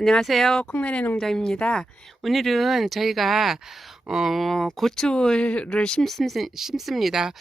안녕하세요. 콩나래 농장입니다. 오늘은 저희가 어, 고추를 심습니다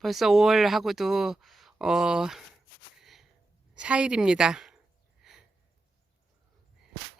벌써 5월 하고도 어, 4일입니다.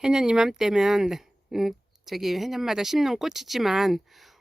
해년 이맘때면 음, 저기 해년마다 심는 꽃이지만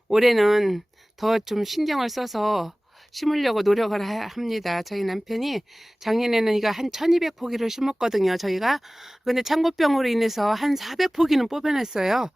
올해는 더 좀 신경을 써서 심으려고 노력을 하- 합니다. 저희 남편이 작년에는 이거 한 1200포기를 심었거든요. 저희가. 근데 창고병으로 인해서 한 400포기는 뽑아냈어요.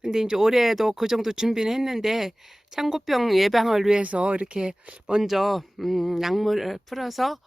근데 이제 올해도 그 정도 준비는 했는데 창고병 예방을 위해서 이렇게 먼저 음, 약물을 풀어서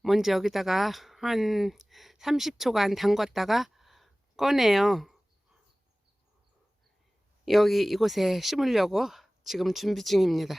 먼저 여기다가 한 30초간 담갔다가 꺼내요. 여기 이곳에 심으려고 지금 준비 중입니다.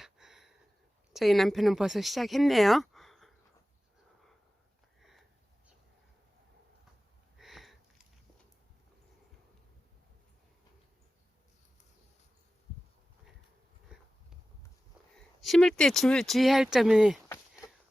저희 남편은 벌써 시작했네요. 심을 때 주, 주의할 점이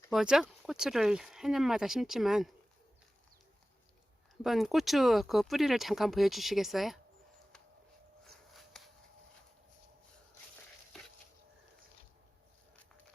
뭐죠? 고추를 해년마다 심지만 한번 고추 그 뿌리를 잠깐 보여주시겠어요?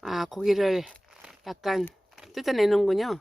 아, 고기를 약간 뜯어내는군요.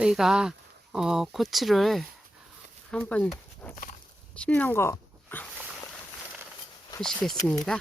저희가 어, 고추를 한번 심는 거 보시겠습니다.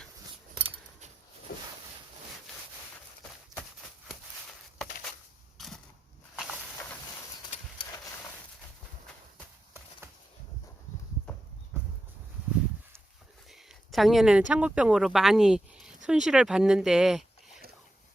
작년에는 창고병으로 많이 손실을 봤는데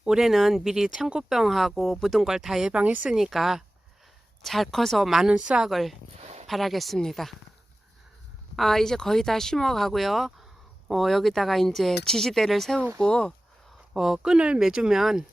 올해는 미리 창고병하고 묻은 걸다 예방했으니까 잘 커서 많은 수확을 바라겠습니다. 아, 이제 거의 다 심어 가고요. 어, 여기다가 이제 지지대를 세우고 어, 끈을 매주면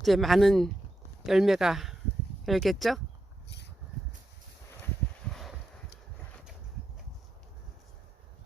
이제 많은 열매가 열겠죠?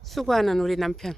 수고하는 우리 남편.